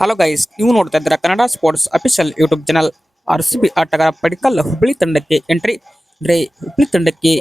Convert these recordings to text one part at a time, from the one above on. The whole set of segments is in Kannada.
ಹಲೋ ಗೈಸ್ ನೀವು ನೋಡ್ತಾ ಇದ್ದೀರಾ Kannada sports official YouTube channel R C B ಆಟಗಾರ ಪಡಿಕಲ್ ಹುಬ್ಬಳ್ಳಿ ತಂಡಕ್ಕೆ ಎಂಟ್ರಿ ಅಂದರೆ ಹುಬ್ಬಳ್ಳಿ ತಂಡಕ್ಕೆ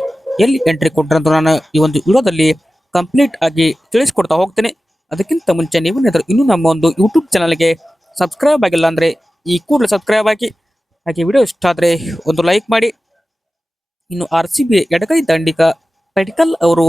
ಎಲ್ಲಿ ಎಂಟ್ರಿ ಕೊಟ್ಟರಂತ ನಾನು ಈ ಒಂದು ವಿಡಿಯೋದಲ್ಲಿ ಕಂಪ್ಲೀಟ್ ಆಗಿ ತಿಳಿಸ್ಕೊಡ್ತಾ ಹೋಗ್ತೇನೆ. ಅದಕ್ಕಿಂತ ಮುಂಚೆ ನೀವೇನಾದರೂ ಇನ್ನೂ ನಮ್ಮ ಒಂದು ಯೂಟ್ಯೂಬ್ ಚಾನಲ್ಗೆ ಸಬ್ಸ್ಕ್ರೈಬ್ ಆಗಿಲ್ಲ ಅಂದರೆ ಈ ಕೂಡಲೇ ಸಬ್ಸ್ಕ್ರೈಬ್ ಆಗಿ. ಹಾಗೆ ವಿಡಿಯೋ ಇಷ್ಟ ಆದರೆ ಒಂದು ಲೈಕ್ ಮಾಡಿ. ಇನ್ನು ಆರ್ ಸಿ ಬಿ ಎಡಗೈ ದಂಡಿಕ ಪೆಡಿಕಲ್ ಅವರು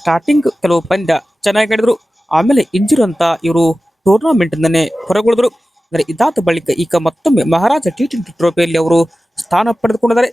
ಸ್ಟಾರ್ಟಿಂಗ್ ಕೆಲವು ಪಂದ್ಯ ಚೆನ್ನಾಗಿ ಆಡಿದರು. ಆಮೇಲೆ ಇಂಜುರಿ ಅಂತ ಇವರು ಟೂರ್ನಮೆಂಟ್ ನನ್ನೇ ಹೊರಗುಳಿದ್ರು. ಅಂದರೆ ಇದಾದ ಬಳಿಕ ಈಗ ಮತ್ತೊಮ್ಮೆ ಮಹಾರಾಜ ಟಿ ಟ್ವೆಂಟಿ ಟ್ರೋಫಿಯಲ್ಲಿ ಅವರು ಸ್ಥಾನ ಪಡೆದುಕೊಂಡಿದ್ದಾರೆ.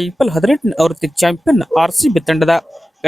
ಐ ಪಿ ಎಲ್ ಹದಿನೆಂಟನೇ ಆವೃತ್ತಿ ಚಾಂಪಿಯನ್ ಆರ್ ಸಿ ಬಿ ತಂಡದ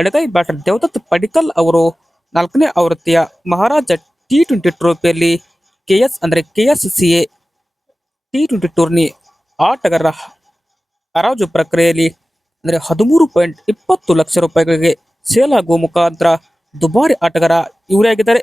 ಎಡಗೈ ಬ್ಯಾಟರ್ ದೇವದತ್ ಪಡಿಕಲ್ ಅವರು ನಾಲ್ಕನೇ ಆವೃತ್ತಿಯ ಮಹಾರಾಜ ಟಿ ಟ್ವೆಂಟಿ ಟ್ರೋಫಿಯಲ್ಲಿ ಕೆ ಎಸ್ ಅಂದರೆ K S C A T twenty tourney ಆಟಗಾರರ ಹರಾಜು ಪ್ರಕ್ರಿಯೆಯಲ್ಲಿ ಅಂದರೆ ಹದಿಮೂರು ಪಾಯಿಂಟ್ ಇಪ್ಪತ್ತು ಲಕ್ಷ ರೂಪಾಯಿಗಳಿಗೆ ಸೇಲ್ ಆಗುವ ಮುಖಾಂತರ ದುಬಾರಿ ಆಟಗಾರ ಇವರೇ ಆಗಿದ್ದಾರೆ.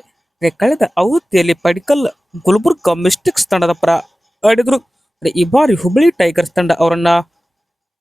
ಕಳೆದ ಆವೃತ್ತಿಯಲ್ಲಿ ಪಡಿಕಲ್ ಗುಲ್ಬರ್ಗ ಮಿಸ್ಟಿಕ್ಸ್ ತಂಡದ ಪರ ಆಡಿದ್ರು. ಈ ಬಾರಿ ಹುಬ್ಬಳ್ಳಿ ಟೈಗರ್ಸ್ ತಂಡ ಅವರನ್ನ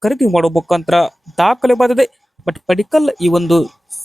ಖರೀದಿ ಮಾಡುವ ಮುಖಾಂತರ ದಾಖಲೆ ಬಂದಿದೆ. ಬಟ್ ಪಡಿಕಲ್ ಈ ಒಂದು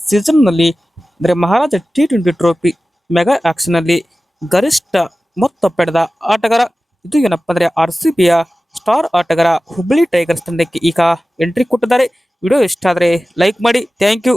ಸೀಸನ್ನಲ್ಲಿ ಅಂದ್ರೆ Maharaja T twenty trophy mega ಆಕ್ಷನ್ನಲ್ಲಿ ಗರಿಷ್ಠ ಮೊತ್ತ ಪಡೆದ ಆಟಗಾರ. ಇದು ಏನಪ್ಪ ಅಂದ್ರೆ ಆರ್ ಸಿ ಬಿಯ ಸ್ಟಾರ್ ಆಟಗಾರ ಹುಬ್ಬಳ್ಳಿ ಟೈಗರ್ಸ್ ತಂಡಕ್ಕೆ ಈಗ ಎಂಟ್ರಿ ಕೊಟ್ಟಿದ್ದಾರೆ. ವಿಡಿಯೋ ಇಷ್ಟ ಆದರೆ ಲೈಕ್ ಮಾಡಿ. Thank you.